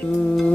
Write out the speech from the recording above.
Mm.